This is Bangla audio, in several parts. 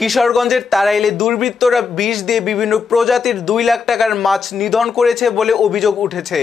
কিশোরগঞ্জের তারাইলে দুর্বৃত্তরা বিষ দিয়ে বিভিন্ন প্রজাতির দুই লাখ টাকার মাছ নিধন করেছে বলে অভিযোগ উঠেছে।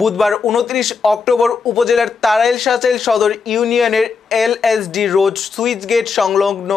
বুধবার উনত্রিশ অক্টোবর উপজেলার তারাইল সাচাইল সদর ইউনিয়নের এলএসডি রোড সুইচ গেট সংলগ্ন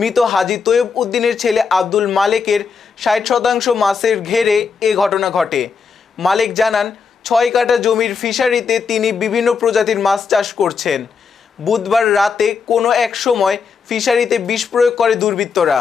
মৃত হাজি তৈয়ব উদ্দিনের ছেলে আব্দুল মালেকের ষাট শতাংশ মাছের ঘেরে এ ঘটনা ঘটে। মালিক জানান, ছয় কাঠা জমির ফিশারিতে তিনি বিভিন্ন প্রজাতির মাছ চাষ করছেন। বুধবার রাতে কোনো এক সময় ফিশারিতে বিষ প্রয়োগ করে দুর্বৃত্তরা।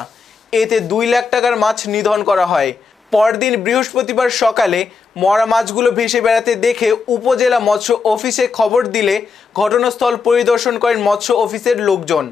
এতে দুই লাখ টাকার মাছ নিধন করা হয়। পরদিন বৃহস্পতিবার সকালে মরা মাছগুলো ভেসে বেড়াতে দেখে উপজেলা মৎস্য অফিসে খবর দিলে ঘটনাস্থল পরিদর্শন করেন মৎস্য অফিসের লোকজন।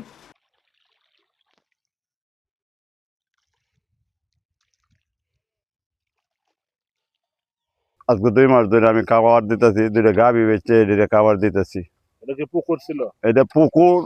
আজকে দুই মাস ধরে আমি খাবার দিতেছি, দুইটা গাভি বেচে দুইটা খাবার দিতেছি। এটা কি পুকুর ছিল? এটা পুকুর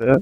এ,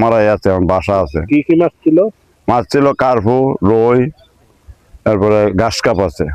মারাই আছে আমার বাসা আছে। কি কি মাছ ছিল? মাছ ছিল কার্পু রই তারপরে ঘাস কাপ আছে।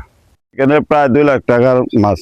এখানে প্রায় দুই লাখ টাকার মাছ।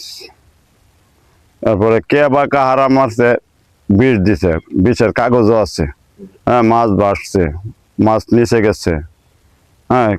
তারপরে কে বা কাহারা মারছে বিষ দিছে বিষের কাগজও আছে। হ্যাঁ মাছ বাসছে মাছ নিচে গেছে। হ্যাঁ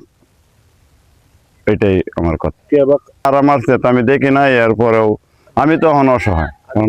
এটাই আমার কথা। কে বা কারা মারছে তো আমি দেখি নাই এরপরেও আমি তখন অসহায়। এখন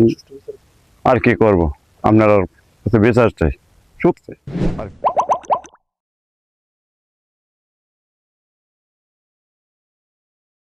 আর কি করব? আপনার কাছে বিচার চাই সুখ চাই। আর।